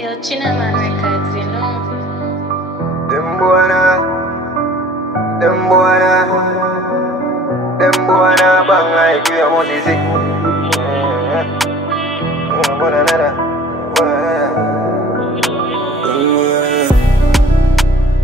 Yo, Chinna Man Records, you know. Them boy nah, them boy them boy bang like we are multi sick. One another, one another.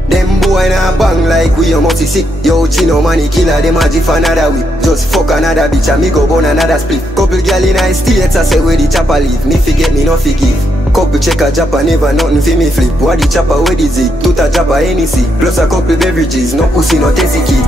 Them boy nah bang like we a multi sick Yo chino money killer. Them a for another week Just fuck another bitch and me go burn another split Couple gal in a states I say where the chopper leave. Me forget me no forgive Couple check a japa never nothing fi me flip. What the chopper where the zig Tuta japa NEC Plus a couple beverages No pussy no testy kid.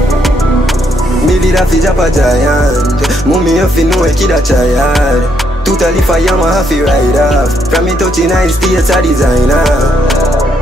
Me vida fi japa giant. Mummy you fi know a kid a child. Totally for yama have fi ride off. From me touching high states a designer.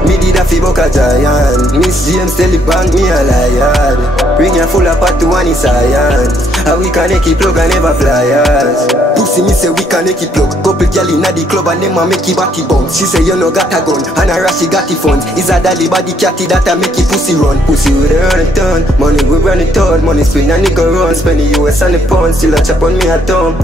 Me did a fi buck a giant. Miss James tell the bank me a liar. Ring ya full pot to one is science A we can make it plug and never pliers Pussy me say we can make it plug. Couple gal inna the club and them a make it backy bounce She say you no got a gun and a rashi got the funds Is a dolly body catty that a make it pussy run. Pussy with a run a ton Money we run it out Money spin and nigga run. Spend the US and the pound Still a chop on me a thumb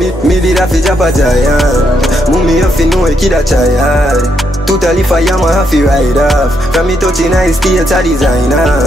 me, me did a fi jump a giant Mummy you fi know a kid a child Totally for yama have fi ride off From me touching high states a designer.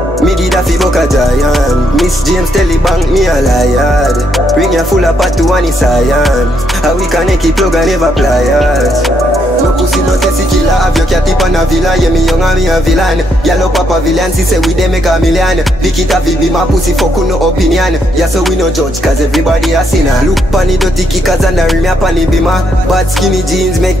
Me did a fi buck a giant. Miss James tell the bank me a liar. Ring ya full pot to one is science. A we can make it plug and never pliers no pussy no testy killer Have your cat tip on a villa Yeah me young and me a villain up papa villain She say we dey make a million Pick it up be my pussy fuck no opinion. Yeah so we no judge Cause everybody a sinner Look pan the dirty kickers and the rim ya pan the bima. Bad skinny jeans make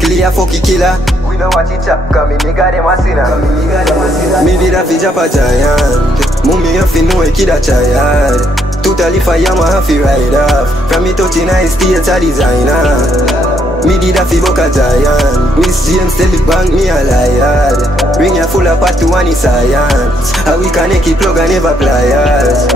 clear fucky killer We don't watch it chop Cause me nigga dem a sinner Me did a fi jump a giant. Mummy you fi know a kid a child Totally for yama have fi ride off From me touching high states a designer me did a fi buck a giant Miss James tell the bank me a liar. Ring ya full of pot to one is science. A we can make plug and never pliers.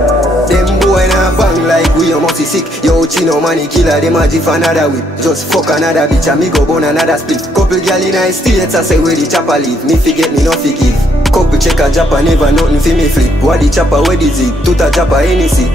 Them boy na bang like we a multi sick. Yo chino money killer them a for another week. Just fuck another bitch and me go burn another split. Couple gal in a states I say where the chopper leave? Me forget me no forgive Couple check a japa never nothing fi me flip. What the chopper where the zig Tuta japa NEC